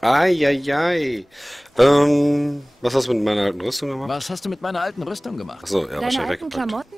Eieiei. Ähm, was hast du mit meiner alten Rüstung gemacht? Was hast du mit meiner alten Rüstung gemacht? Achso, ja, Deine wahrscheinlich alten weggepackt. Klamotten?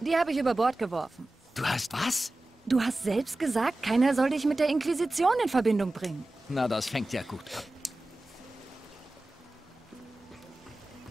Die habe ich über Bord geworfen. Du hast was? Du hast selbst gesagt, keiner soll dich mit der Inquisition in Verbindung bringen. Na, das fängt ja gut an.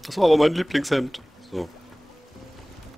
Das war aber mein Lieblingshemd. So.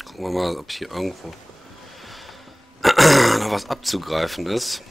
Gucken wir mal, ob hier irgendwo noch was abzugreifen ist.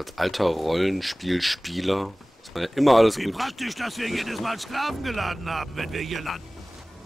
Als alter Rollenspielspieler muss man ja immer alles Wie gut. praktisch, dass wir jedes Mal Sklaven geladen haben, wenn wir hier landen.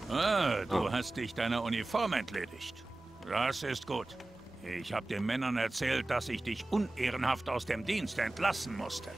Ah, du hast dich deiner Uniform entledigt. Das ist gut. Ich habe den Männern erzählt, dass ich dich unehrenhaft aus dem Dienst entlassen musste.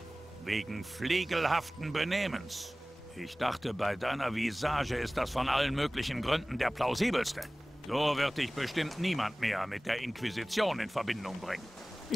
Wegen pflegelhaften Benehmens. Ich dachte, bei deiner Visage ist das von allen möglichen Gründen der plausibelste. So wird dich bestimmt niemand mehr mit der Inquisition in Verbindung bringen.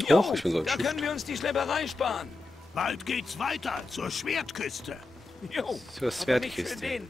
Och, ich bin so ein Da Schiff. können wir uns die Schlepperei sparen. Bald geht's weiter zur Schwertküste. Jo, Zur nicht für.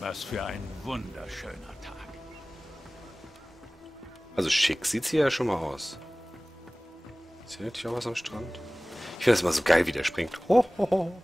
Was für ein wunderschöner Tag. Also schick sieht's hier ja schon mal aus. Ist hier natürlich auch was am Strand? Ich finde das immer so geil, wie der springt. Ho, ho, ho.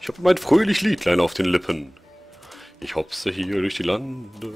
Ich habe mein fröhlich Liedlein auf den Lippen. Ich hopse hier durch die Lande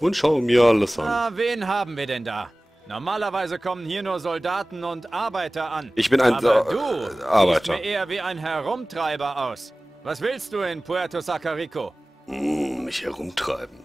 und schaue mir alles an. Na, wen haben wir denn da? Normalerweise kommen hier nur Soldaten und Arbeiter an. Ich bin ein Aber du äh, Arbeiter. siehst mir eher wie ein Herumtreiber aus. Was willst du in Puerto Sacarico? mich herumtreiben.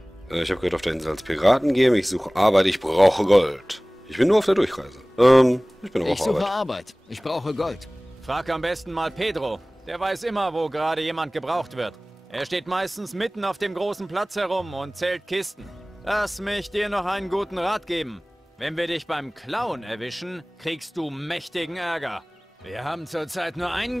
Äh, Ich habe gehört, auf der Insel als Piraten gehen. Ich suche Arbeit, ich brauche Gold. Ich bin nur auf der Durchreise. Ähm, ich bin aber Ich suche Arbeit. Arbeit. Ich brauche Gold. Frag am besten mal Pedro. Der weiß immer, wo gerade jemand gebraucht wird. Er steht meistens mitten auf dem großen Platz herum und zählt Kisten. Lass mich dir noch einen guten Rat geben. Wenn wir dich beim Klauen erwischen, kriegst du mächtigen Ärger. Wir haben zurzeit nur einen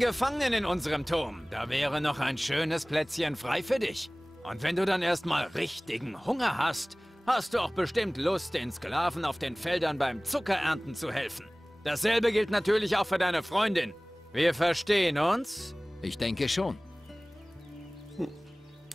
Gefangenen in unserem Turm. Da wäre noch ein schönes Plätzchen frei für dich. Und wenn du dann erstmal richtigen Hunger hast, hast du auch bestimmt Lust, den Sklaven auf den Feldern beim Zuckerernten zu helfen. Dasselbe gilt natürlich auch für deine Freundin. Wir verstehen uns? Ich denke schon.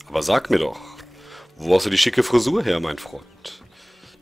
Aber sag mir doch, wo hast du die schicke Frisur her, mein Freund?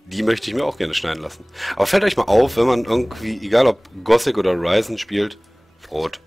Die möchte ich mir auch gerne schneiden lassen. Aber fällt euch mal auf, wenn man irgendwie, egal ob Gothic oder Ryzen spielt, Brot,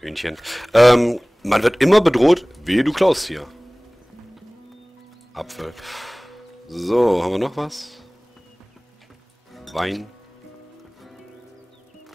Hühnchen, ähm, man wird immer bedroht, wehe du klaust hier. Apfel. So, haben wir noch was? Wein.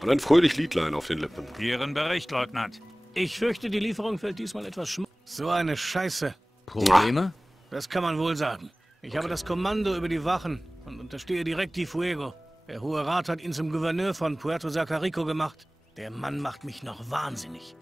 Und ein fröhlich Liedlein auf den Lippen. Ihren Bericht, Leutnant. Ich fürchte, die Lieferung fällt diesmal etwas schm... So eine Scheiße. Probleme? Das kann man wohl sagen. Ich habe das Kommando über die Wachen und unterstehe direkt die Fuego. Der Hohe Rat hat ihn zum Gouverneur von Puerto Sacarico gemacht. Der Mann macht mich noch wahnsinnig.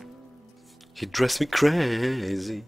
He dressed me crazy.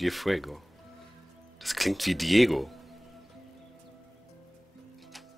Di Fuego. Das klingt wie Diego.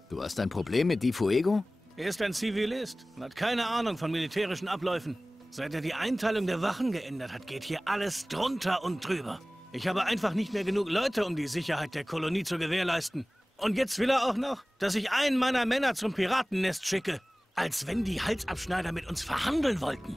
Du hast ein Problem mit Di Fuego? Er ist ein Zivilist und hat keine Ahnung von militärischen Abläufen. Seit er die Einteilung der Wachen geändert hat, geht hier alles drunter und drüber. Ich habe einfach nicht mehr genug Leute, um die Sicherheit der Kolonie zu gewährleisten. Und jetzt will er auch noch, dass ich einen meiner Männer zum Piratennest schicke. Als wenn die Halsabschneider mit uns verhandeln wollten.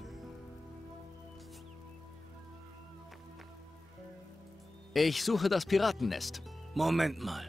Ich suche das Piratennest. Moment mal.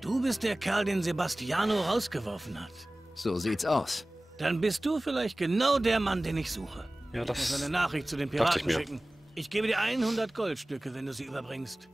Du bist der Kerl, den Sebastiano rausgeworfen hat. So sieht's aus. Dann bist du vielleicht genau der Mann, den ich suche. Ja, Ich muss das... eine Nachricht zu den dachte ich Piraten mir. schicken. Ich gebe dir 100 Goldstücke, wenn du sie überbringst.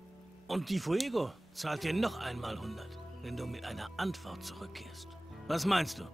Und die Fuego zahlt dir noch einmal 100, wenn du mit einer Antwort zurückkehrst. Was meinst du?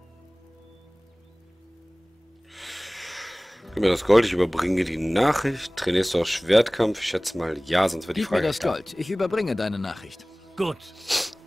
Gib mir das Gold, ich überbringe die Nachricht. Trainierst du auch Schwertkampf? Ich schätze mal ja, sonst wird die Gib mir Frage... das klar. Gold. Ich überbringe deine Nachricht. Gut.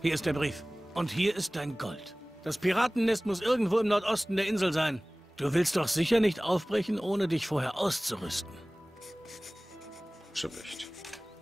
Hier ist der Brief. Und hier ist dein Gold. Das Piratennest muss irgendwo im Nordosten der Insel sein. Du willst doch sicher nicht aufbrechen, ohne dich vorher auszurüsten. Nicht.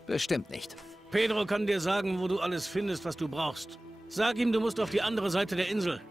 Bestimmt nicht. Pedro kann dir sagen, wo du alles findest, was du brauchst. Sag ihm, du musst auf die andere Seite der Insel.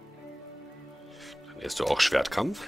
Trainierst du auch Schwertkampf?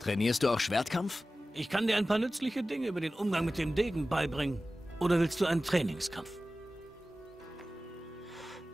Trainierst du auch Schwertkampf? Ich kann dir ein paar nützliche Dinge über den Umgang mit dem Degen beibringen. Oder willst du einen Trainingskampf?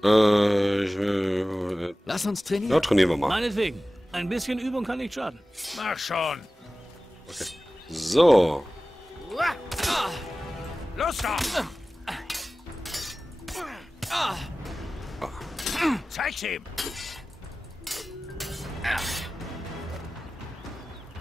Äh, ich, äh, Lass uns trainieren. ja, trainieren wir mal. Meinetwegen. Ein bisschen Übung kann nicht schaden. Mach schon. So. Los doch! Zeig's ihm!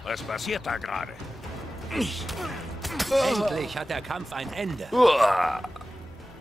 Was passiert da gerade? Endlich hat der Kampf ein Ende.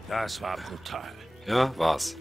Das war brutal. Ja, war's.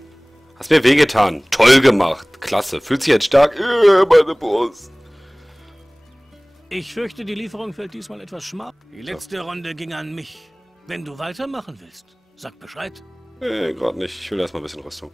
Hast mir wehgetan. Toll gemacht. Klasse. Fühlt sich jetzt stark. Äh, meine Brust. Ich fürchte, die Lieferung fällt diesmal etwas schmal. Die letzte Runde ging an mich. Wenn du weitermachen willst, sag Bescheid. Nee, gerade nicht. Ich will erstmal ein bisschen Rüstung.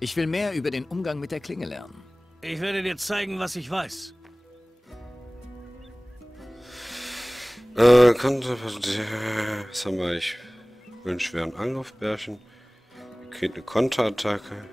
Ich will mehr über den Umgang mit der Klinge lernen. Ich werde dir zeigen, was ich weiß. Äh, Konter... Was haben wir? Ich will einen schweren Angriffbärchen. Ihr kriegt eine Konterattacke.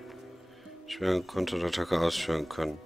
Schweren Konterattacke ausführen können.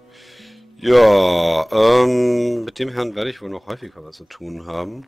Ja, ähm, mit dem Herrn werde ich wohl noch häufiger was zu tun haben.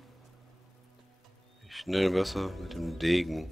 Schnell besser mit dem Degen.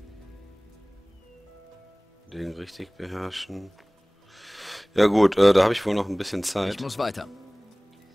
Degen richtig beherrschen. Ja gut, äh, da habe ich wohl noch ein bisschen Zeit. Ich muss weiter.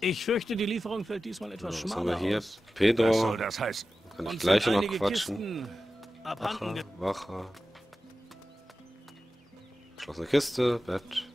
Ich fürchte, die Lieferung fällt diesmal etwas Was haben schmaler wir hier? aus. Was Pedro. soll das heißen? Kann ich gleich noch quatschen. Wacher, Wacher. Geschlossene Kiste, Bett.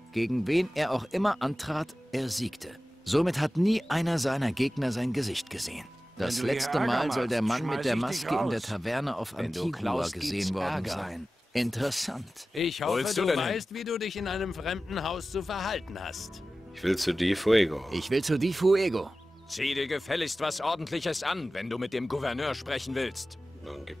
Gegen wen er auch immer antrat, er siegte. Somit hat nie einer seiner Gegner sein Gesicht gesehen. Das letzte Mal soll der Mann mit der Maske in der. Taverne auf Antigua gesehen worden sein. Interessant. Ich hoffe, Holst du du, weißt, wie du dich in einem fremden Haus zu verhalten hast. Ich will zu Di Fuego. Ich will zu Di Fuego. Zieh dir gefälligst was Ordentliches an, wenn du mit dem Gouverneur sprechen willst. Dann gib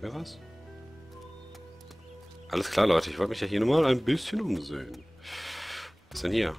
mir was. Alles klar, Leute. Ich wollte mich ja hier nur mal ein bisschen umsehen. Was ist denn hier?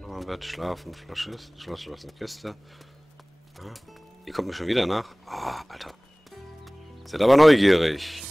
Nochmal ein Bett, Schlafen, Flasche, Schloss, Schloss, Kiste. Ah, die kommt mir schon wieder nach. Oh, Alter. Seid aber neugierig.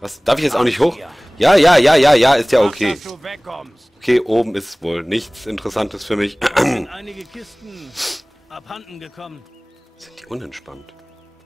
Was? Darf ich jetzt auch nicht hoch? Ja, ja, ja, ja, ja, ist ja okay. Okay, oben ist wohl nichts Interessantes für mich. sind einige Kisten abhanden gekommen. Sind die unentspannt?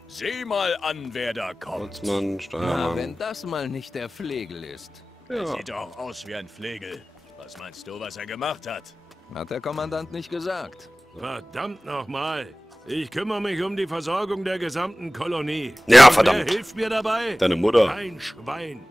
Sieh mal an, wer da kommt. Na, Steuermann. wenn das mal nicht der Flegel ist. Ja. Sieht doch aus wie ein Flegel. Was meinst du, was er gemacht hat? Hat der Kommandant nicht gesagt. Verdammt nochmal. Ich kümmere mich um die Versorgung der gesamten Kolonie. Ja, Und verdammt. Wer hilft mir dabei? Deine Mutter. Kein Schwein.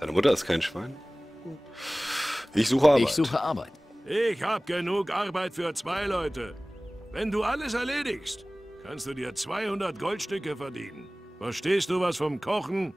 Deine Mutter ist kein Schwein? Ich suche Arbeit. Ich suche Arbeit. Ich hab genug Arbeit für zwei Leute. Wenn du alles erledigst, kannst du dir 200 Goldstücke verdienen. Verstehst du was vom Kochen?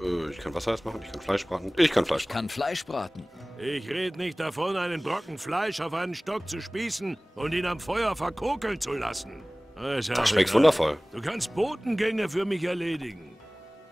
Äh, ich kann Wasser machen, ich kann Fleisch braten. Ich kann Fleisch Ich braten. kann Fleisch braten. Ich red nicht davon, einen Brocken Fleisch auf einen Stock zu spießen und ihn am Feuer verkokeln zu lassen. Ist ja Das schmeckt wundervoll. Du kannst Botengänge für mich erledigen.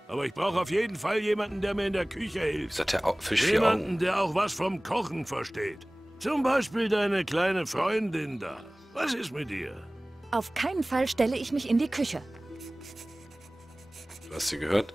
Aber ich brauche auf jeden Fall jemanden, der mir in der Küche hilft. Ist das der Fisch vier Jemanden, Augen? der auch was vom Kochen versteht. Zum Beispiel deine kleine Freundin da. Was ist mit ihr? Auf keinen Fall stelle ich mich in die Küche. Du hast sie gehört.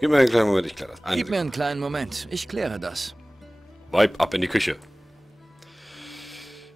Gib mir einen kleinen Moment, ich kläre das. Eine Gib mir Sekunde. einen kleinen Moment. Ich kläre das. Vibe ab in die Küche.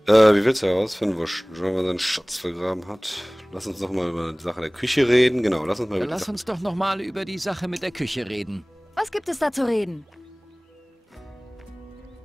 Äh, wie willst du herausfinden, wo Trevor seinen Schatz vergraben hat? Lass uns doch mal über die Sache der Küche reden. Genau, lass uns mal über die lass Sache... uns doch noch mal über die Sache mit der Küche reden. Was gibt es da zu reden?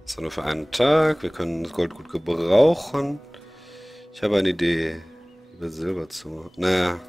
Das war nur für einen Tag. Wir können das Gold gut gebrauchen. Ich habe eine Idee. Über Silber zu... Naja.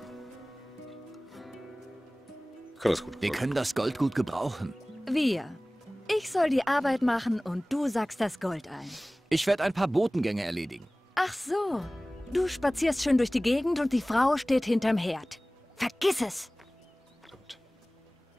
Wir können das gut Wir können das Gold gut gebrauchen. Wir. Ich soll die Arbeit machen und du sagst das Gold ein. Ich werde ein paar Botengänge erledigen. Ach so. Du spazierst schön durch die Gegend und die Frau steht hinterm Herd. Vergiss es.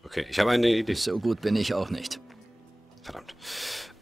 Okay, ich habe eine Idee. So gut bin ich auch nicht. Verdammt.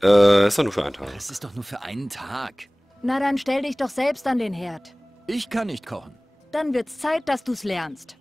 Äh, ist doch nur für einen Tag. Das ist doch nur für einen Tag. Na dann stell dich doch selbst an den Herd. Ich kann nicht kochen. Dann wird's Zeit, dass du's lernst.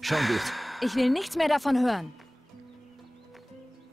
Schon gut. Ich will nichts mehr davon hören.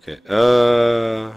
Okay, äh...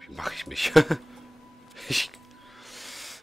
Wie mache ich mich? ich...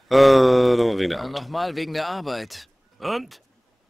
Äh, nochmal wegen der Arbeit. nochmal wegen der Arbeit. Und?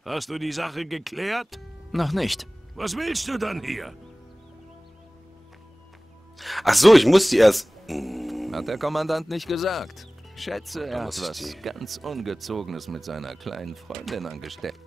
Hast du die Sache geklärt? Noch nicht. Was willst du dann hier? Ach so, ich muss die erst... Hat der Kommandant nicht gesagt. Schätze, er hat was die- ganz Ungezogenes mit seiner kleinen Freundin angestellt.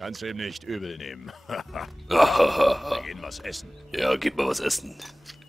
Kannst du ihm nicht übel nehmen. Wir gehen was essen. Ja, gib mal was essen.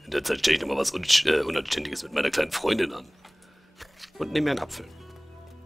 In der Zeit stelle ich noch mal was Un äh, Unanständiges mit meiner kleinen Freundin an. Und nehme mir einen Apfel.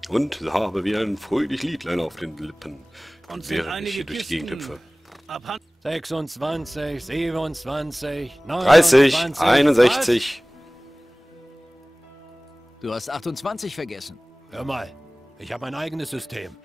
Und habe wie ein fröhlich Liedlein auf den Lippen. Und sind während ich einige hier durch die Gegend hüpfe. abhanden 26, 27, 30, 29, 61. Du hast 28 vergessen. Hör mal, ich habe mein eigenes System.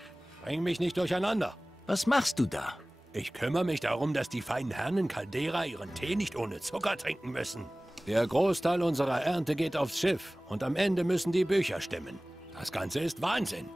Bring mich nicht durcheinander. Was machst du da? Ich kümmere mich darum, dass die feinen Herren in Caldera ihren Tee nicht ohne Zucker trinken müssen. Der Großteil unserer Ernte geht aufs Schiff und am Ende müssen die Bücher stimmen. Das Ganze ist Wahnsinn.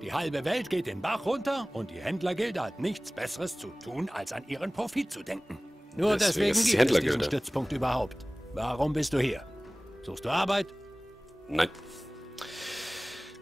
Die halbe Welt geht den Bach runter und die Händlergilde hat nichts Besseres zu tun, als an ihren Profit zu denken. Nur Deswegen deswegen, ist es die gibt es diesen Stützpunkt überhaupt. Warum bist du hier? Suchst du Arbeit? Nein.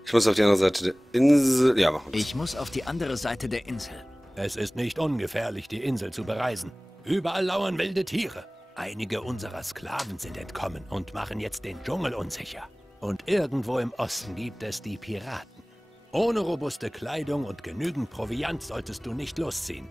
Ich muss auf die andere Seite der Insel. Ja, machen wir das. Ich muss auf die andere Seite der Insel. Es ist nicht ungefährlich, die Insel zu bereisen. Überall lauern wilde Tiere. Einige unserer Sklaven sind entkommen und machen jetzt den Dschungel unsicher. Und irgendwo im Osten gibt es die Piraten. Ohne robuste Kleidung und genügend Proviant solltest du nicht losziehen.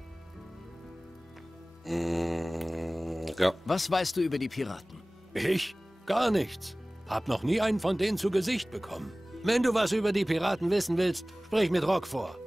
Mm, Ja, Was weißt du über die Piraten? Ich? Gar nichts. Hab noch nie einen von denen zu Gesicht bekommen. Wenn du was über die Piraten wissen willst, sprich mit Rock vor.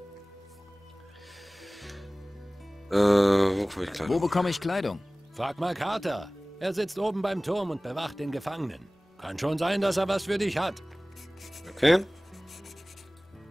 Äh, wo komme ich klein? Wo bekomme ich Kleidung? Frag mal Carter. Er sitzt oben beim Turm und bewacht den Gefangenen. Kann schon sein, dass er was für dich hat. Okay.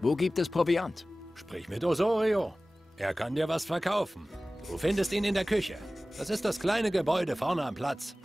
Wo gibt es Proviant? Sprich mit Osorio. Er kann dir was verkaufen. Du findest ihn in der Küche. Das ist das kleine Gebäude vorne am Platz.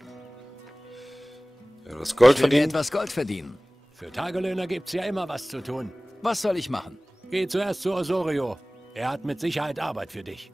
Ja, das Gold Ich will verdient. etwas Gold verdienen. Für Tagelöhner gibt's ja immer was zu tun. Was soll ich machen? Geh zuerst zu Osorio. Er hat mit Sicherheit Arbeit für dich.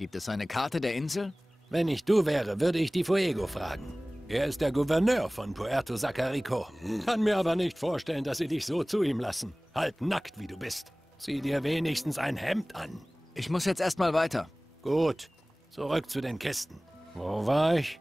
Gibt es eine Karte der Insel? Wenn ich du wäre, würde ich die Fuego fragen. Er ist der Gouverneur von Puerto Sacarico. Kann mir aber nicht vorstellen, dass sie dich so zu ihm lassen. Halb nackt, wie du bist. Zieh dir wenigstens ein Hemd an. Ich muss jetzt erstmal weiter. Gut, zurück zu den Kisten. Wo war ich?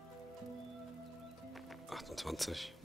28.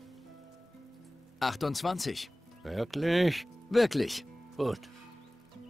28. Wirklich? Wirklich. Gut.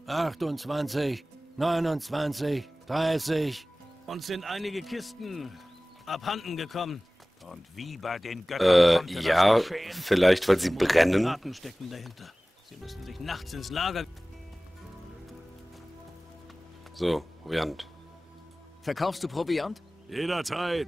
28, 29, 30. Uns sind einige Kisten abhanden gekommen. Und wie bei den Göttern Äh, ja, vielleicht, weil sie brennen. Sie müssen sich nachts ins Lager... So, Proviant. Verkaufst du Proviant? Jederzeit.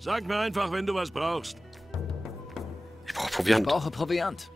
Sag mir einfach, wenn du was brauchst. Ich brauche Ich Proviant. brauche Proviant.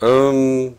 Ähm.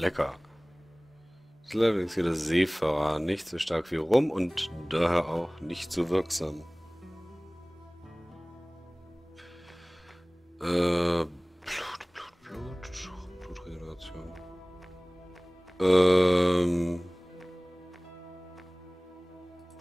Lecker. Das Level ist hier der Seefahrer. Nicht so stark wie Rum und daher auch nicht so wirksam. Äh. Blut, Blut, Blut. Blutregeneration. Ähm.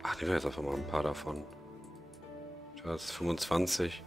Ach, nehmen wir jetzt einfach mal ein paar davon. Das ist 25.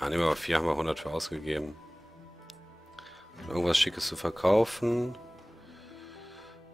Ja, nehmen wir mal 4, haben wir 100 für ausgegeben. Irgendwas Schickes zu verkaufen.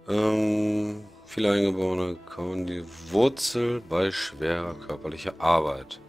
Ähm, viele Eingeborene kauen die Wurzel bei schwerer körperlicher Arbeit.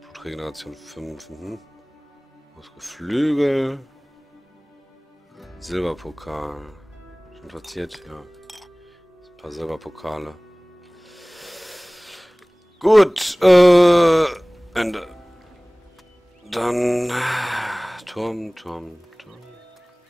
Blutregeneration 5. Mhm. Geflügel. Silberpokal. Schon platziert, ja. Ein paar Silberpokale. Gut, äh, Ende. Dann Turm, Turm.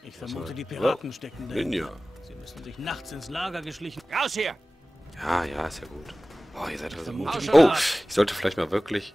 Ich vermute, die Piraten stecken dahinter. Ninja. Sie müssen sich nachts ins Lager geschlichen... Raus hier! Ja, ja, ist ja gut. Oh, ihr seid also gut. vermute, Oh, ich sollte vielleicht mal wirklich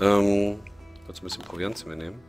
ähm, kurz ein bisschen Proviant zu mir nehmen.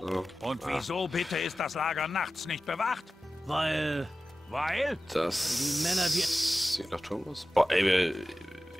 So, Und wieso bitte ist das Lager nachts nicht bewacht? Weil... Weil? das Die Männer, die- sieht nach Turm aus. Boah, ey, wir-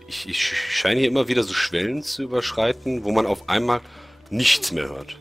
ich, ich scheine hier immer wieder so Schwellen zu überschreiten, wo man auf einmal nichts mehr hört.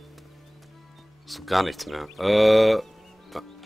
So gar nichts mehr. Äh,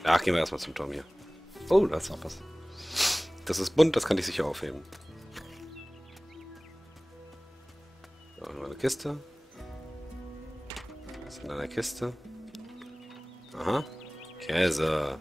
ja, gehen wir erstmal zum Turm hier. Oh, da ist noch was. Das ist bunt, das kann ich sicher aufheben. So, noch eine Kiste. Was ist in einer Kiste? Aha. Käse.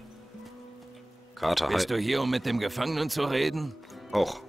Karte Bist du hier, um mit dem Gefangenen zu reden? Auch.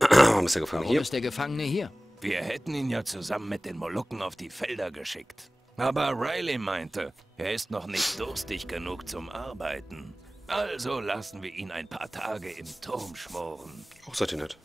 Warum ist der Gefangene Warum hier? ist der Gefangene hier? Wir hätten ihn ja zusammen mit den Molukken auf die Felder geschickt. Aber Riley meinte, er ist noch nicht durstig genug zum Arbeiten. Also lassen wir ihn ein paar Tage im Turm schmoren. Auch seid ihr nett.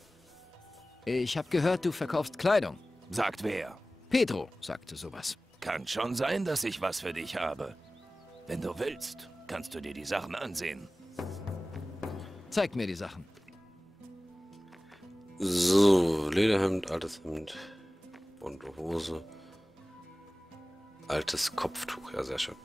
Ich habe gehört, du verkaufst Kleidung. Sagt wer? Pedro sagte sowas. Kann schon sein, dass ich was für dich habe. Wenn du willst, kannst du dir die Sachen ansehen. Zeig mir die Sachen. So, Lederhemd, altes Hemd, bunte Hose, altes Kopftuch, ja sehr schön.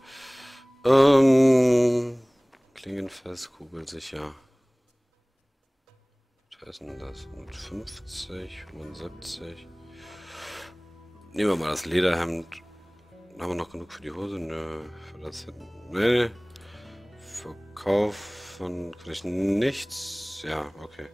Ähm, Klingenfest, kugelsicher. Was ist denn das? 150, 75. Nehmen wir mal das Lederhemd. Haben wir noch genug für die Hose? Nö. Für das Nee. Verkaufen kann ich nichts. Ja, okay.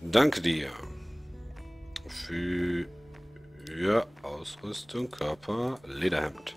Danke dir. Für Ausrüstung, Körper, Lederhemd.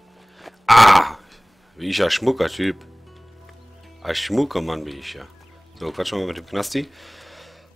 Ah! Wie ich ja schmucker Typ. Ein schmucker Mann wie ich ja. So, quatschen wir mal mit dem Knasti.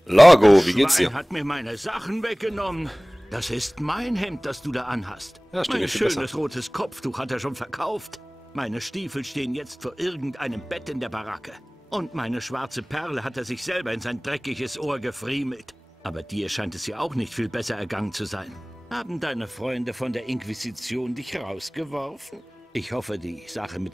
Largo, wie geht's dir? hat mir meine Sachen weggenommen. Das ist mein Hemd, das du da anhast. Ja, mein schönes besser. rotes Kopftuch hat er schon verkauft. Meine Stiefel stehen jetzt vor irgendeinem Bett in der Baracke. Und meine schwarze Perle hat er sich selber in sein dreckiges Ohr gefriemelt. Aber dir scheint es ja auch nicht viel besser ergangen zu sein. Haben deine Freunde von der Inquisition dich rausgeworfen? Ich hoffe, die Sache mit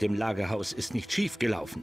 dem Lagerhaus ist nicht schiefgelaufen.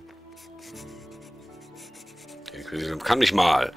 Die Inquisition kann mich mal.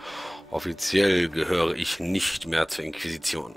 Offiziell gehöre ich nicht mehr zur Inquisition.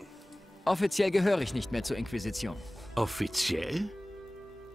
Offiziell gehöre ich nicht mehr zur Inquisition. Offiziell?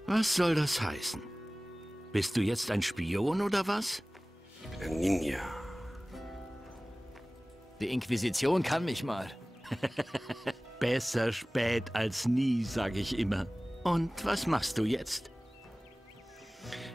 Was soll das heißen? Bist du jetzt ein Spion oder was? Ich bin ein Ninja. Die Inquisition kann mich mal. Besser spät als nie, sage ich immer. Und was machst du jetzt?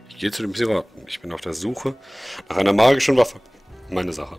Ich gehe zu dem Piraten. Ich bin auf der Suche nach einer magischen Waffe. Meine Sache.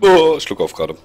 Oh, Schluck auf gerade.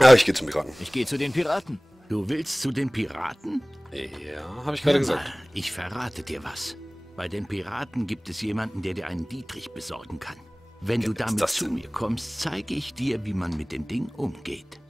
Ah, ich gehe zum Piraten. Ich gehe zu den Piraten. Du willst zu den Piraten? Ja, habe ich gerade gesagt. Ich verrate dir was. Bei den Piraten gibt es jemanden, der dir einen Dietrich besorgen kann. Wenn du damit zu mir kommst, zeige ich dir, wie man mit dem Ding umgeht.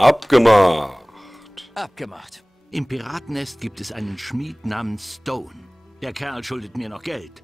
Abgemacht. Abgemacht. Im Piratennest gibt es einen Schmied namens Stone. Der Kerl schuldet mir noch Geld.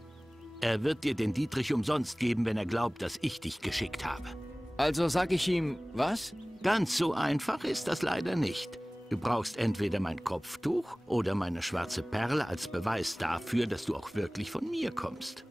Er wird dir den Dietrich umsonst geben, wenn er glaubt, dass ich dich geschickt habe. Also sag ich ihm, was? Ganz so einfach ist das leider nicht. Du brauchst entweder mein Kopftuch oder meine schwarze Perle als Beweis dafür, dass du auch wirklich von mir kommst.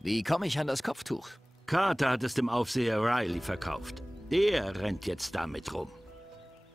Wie komme ich an das Kopftuch? Carter hat es dem Aufseher Riley verkauft. Der rennt jetzt damit rum.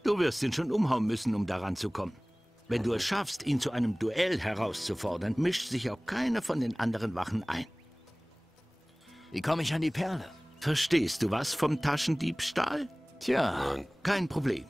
Du wirst ihn schon umhauen müssen, um daran zu kommen. Wenn du es schaffst, ihn zu einem Duell herauszufordern, mischt sich auch keiner von den anderen Wachen ein. Wie komme ich an die Perle? Verstehst du was vom Taschendiebstahl? Tja. Nein. Kein Problem.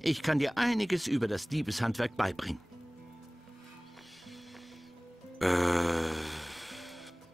Ich kann dir einiges über das Diebeshandwerk beibringen. Äh.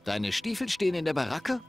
Deine Stiefel stehen in der Baracke?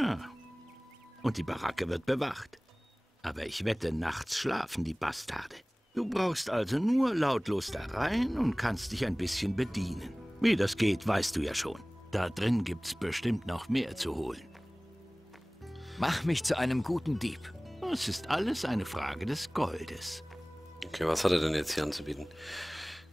Ja. Und die Baracke wird bewacht. Aber ich wette, nachts schlafen die Bastarde. Du brauchst also nur lautlos da rein und kannst dich ein bisschen bedienen. Wie das geht, weißt du ja schon. Da drin gibt's bestimmt noch mehr zu holen. Mach mich zu einem guten Dieb. Es ist alles eine Frage des Goldes. Okay, was hat er denn jetzt hier anzubieten?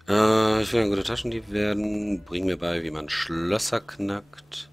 Äh, ich will ein guter Taschendieb werden. Bring mir bei, wie man Schlösser knackt.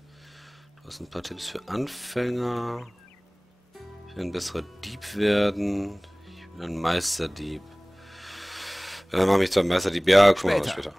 Du hast ein paar Tipps für Anfänger. Ich will ein besserer Dieb werden. Ich will ein Meisterdieb. Dann mache ich zum Meister die Berg. Später. später.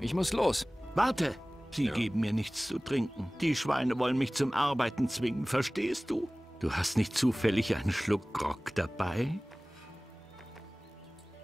Ich muss los. Warte! Sie ja. geben mir nichts zu trinken. Die Schweine wollen mich zum Arbeiten zwingen, verstehst du? Du hast nicht zufällig einen Schluck Grog dabei?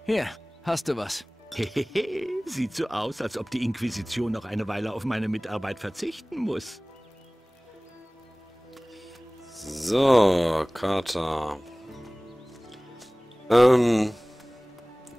Hier, hast du was. Hehehe, sieht so aus, als ob die Inquisition noch eine Weile auf meine Mitarbeit verzichten muss. So, Kater. Ähm,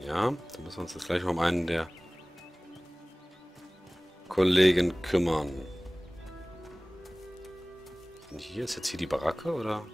ja, dann müssen wir uns jetzt gleich um einen der Kollegen kümmern. Und hier ist jetzt hier die Baracke, oder?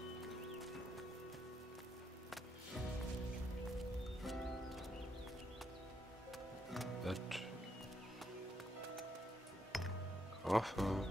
Koffer.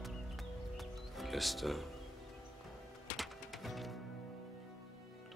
Kiste.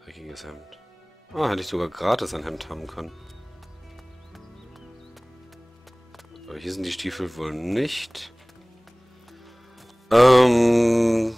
Dreckiges Hemd. Ah, hätte ich sogar gratis ein Hemd haben können. Aber hier sind die Stiefel wohl nicht. Ähm,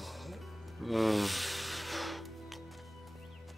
äh,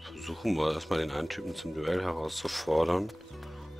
versuchen wir erstmal den einen Typen zum Duell herauszufordern.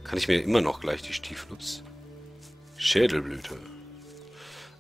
Kann ich mir immer noch gleich die Stiefel... Ups. Schädelblüte.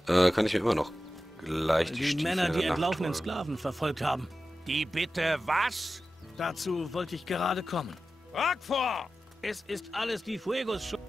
Äh, kann ich mir immer noch gleich die, Die Stiefel Männer, die entlaufenen. Sklaven verfolgt haben. Die bitte was? Dazu wollte ich gerade kommen. Frag vor! Es ist alles die Fuegos Schuld.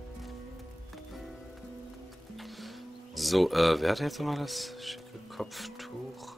So, äh, wer hat jetzt nochmal das schicke Kopftuch?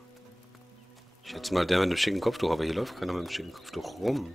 Ich schätze mal der mit dem schicken Kopftuch, aber hier läuft keiner mit dem schicken Kopftuch rum.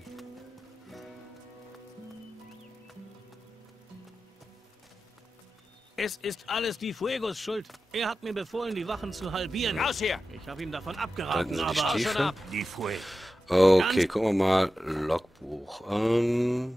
Es ist alles die Fuegos Schuld. Er hat mir befohlen, die Wachen zu halbieren. Raus hier! Ich habe ihm davon Da abgeraten, aber... Stiefel. Die Fue. Okay, Ganz- gucken wir mal. Logbuch. Ähm.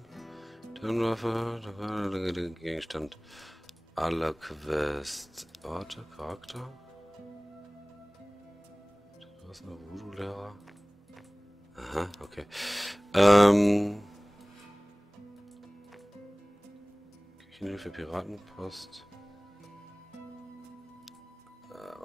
Turnwaffe, da war der Gegenstand. Alle Quests. Orte, Charakter. Was ist ein Voodoo-Lehrer? Aha, okay. Ähm. Küchenhilfe, Piratenpost.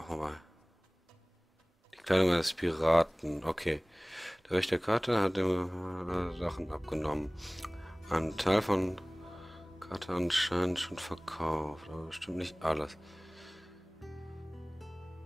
Machen wir mal. Die Kleidung eines Piraten. Okay. Der Wächter der Karte hat äh, Sachen abgenommen. Ein Teil von Karte anscheinend schon verkauft, aber bestimmt nicht alles.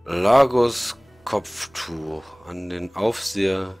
Lagos Kopftuch an den Aufseher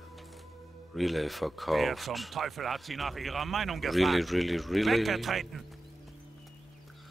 Relay Wer verkauft. zum Teufel hat sie nach ihrer Meinung Really, gefragt? really, really, Weggetreten!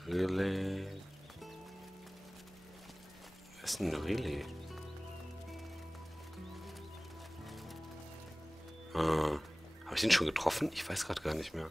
really. Wer ist denn Really? Ah, habe ich den schon getroffen? Ich weiß gerade gar nicht mehr.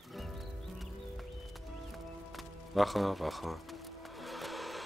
Wache, Wache.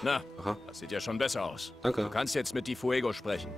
Na, Aha. das sieht ja schon besser aus. Danke. Du kannst jetzt mit Di Fuego sprechen.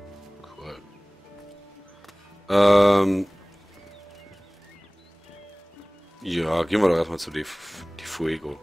Cool. Ähm. Ja, gehen wir doch erstmal zu Di, Di Fuego.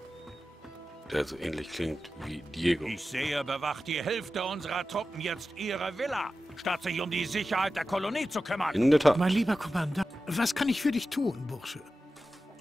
Der so ähnlich klingt wie Diego. Ich sehe, bewacht die Hälfte unserer Truppen jetzt ihre Villa, statt sich um die Sicherheit der Kolonie zu kümmern. In der Tat. Mein lieber Kommandant, was kann ich für dich tun, Bursche?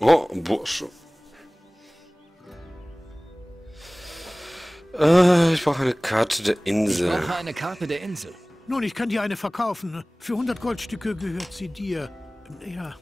Oh, Bursche. Äh, ich brauche eine Karte der Ich Insel. brauche eine Karte der Insel. Nun, ich kann dir eine verkaufen. Für 100 Goldstücke gehört sie dir. Ja,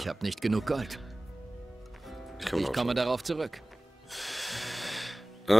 Ich habe nicht genug Gold. Ich, komme Ich komme darauf zurück. Äh,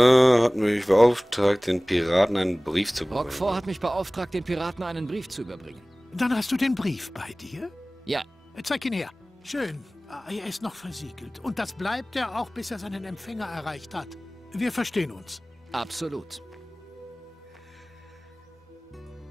hat mich beauftragt, den Piraten einen Brief zu bringen. Roquefort hat mich beauftragt, den Piraten einen Brief zu überbringen. dann hast du den Brief bei dir? Ja, Zeig ihn her. Schön. Ah, Er ist noch versiegelt. Und das bleibt er auch, bis er seinen Empfänger erreicht hat. Wir verstehen uns. absolut.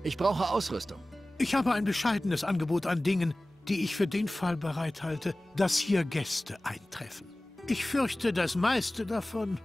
Ich brauche Ausrüstung. Ich habe ein bescheidenes Angebot an Dingen, die ich für den Fall bereithalte, dass hier Gäste eintreffen. Ich fürchte, das meiste davon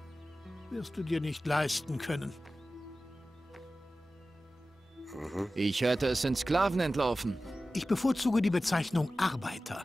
wirst du dir nicht leisten können. Ich hörte, es sind Sklaven entlaufen. Ich bevorzuge die Bezeichnung Arbeiter.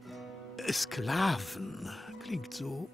Sklaven klingt so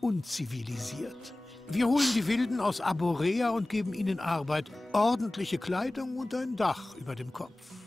unzivilisiert. Wir holen die Wilden aus Aborea und geben ihnen Arbeit, ordentliche Kleidung und ein Dach über dem Kopf.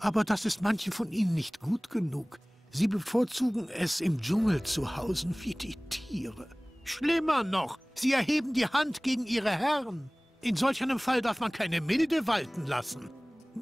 Aber das ist manchen von ihnen nicht gut genug. Sie bevorzugen es, im Dschungel zu hausen wie die Tiere. Schlimmer noch, sie erheben die Hand gegen ihre Herren. In solch einem Fall darf man keine Milde walten lassen.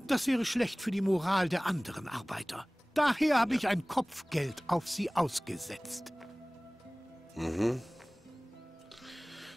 Das wäre schlecht für die Moral der anderen Arbeiter. Daher habe ich ein Kopfgeld auf sie ausgesetzt. Mhm.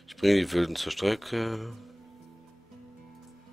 Ich bringe die Wilden zur Strecke.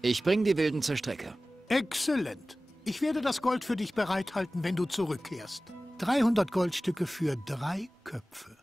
Ich bringe die Wilden zur Strecke. Exzellent. Ich werde das Gold für dich bereithalten, wenn du zurückkehrst. 300 Goldstücke für drei Köpfe.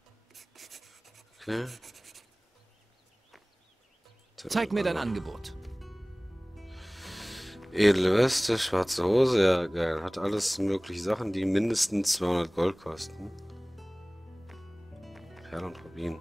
Okay. Zeig mir dein Angebot. Edle Weste, schwarze Hose, ja geil. Hat alles mögliche Sachen, die mindestens 200 Gold kosten. Perl und Rubin.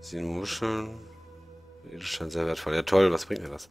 Sieben Muscheln. Edelstein sehr wertvoll. Ja toll, was bringt mir das?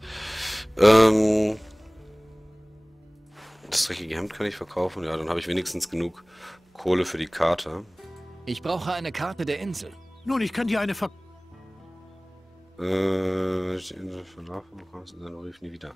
Ähm, das dreckige Hemd kann ich verkaufen. Ja, dann habe ich wenigstens genug Kohle für die Karte. Ich brauche eine Karte der Insel. Nun, ich kann dir eine Ver... Äh, ich die Insel verlaufen, bekommst du deinen Brief nie wieder.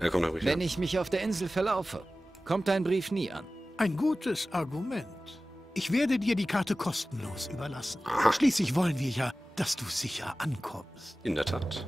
Ja, kommt der Brief. Wenn ja. ich mich auf der Insel verlaufe, kommt dein Brief nie an. Ein gutes Argument. Ich werde dir die Karte kostenlos überlassen. Schließlich wollen wir ja, dass du sicher ankommst. In der Tat.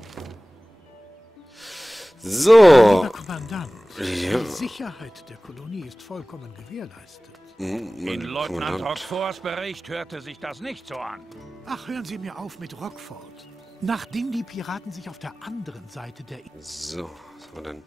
So. Lieber Kommandant, Ja. die Sicherheit der Kolonie ist vollkommen gewährleistet. Mhm, In Leutnant. Rockforts Bericht hörte sich das nicht so an. Ach, hören Sie mir auf mit Rockford. Nachdem die Piraten sich auf der anderen Seite der... I So, was haben wir denn?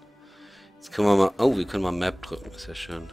Jetzt können wir mal... Oh, wir können mal Map drücken. Ist ja schön.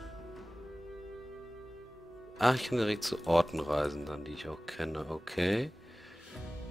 Ah, ich kann direkt zu Orten reisen, dann, die ich auch kenne. Okay.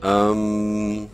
Ähm...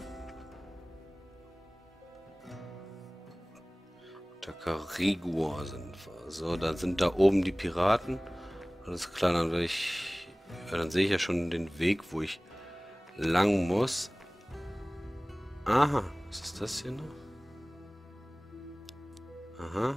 Takarigua sind wir. So, dann sind da oben die Piraten. Alles klar, dann werde ich... Ja, dann sehe ich ja schon den Weg, wo ich lang muss. Aha, was ist das hier noch? Aha.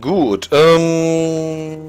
Gut, ähm...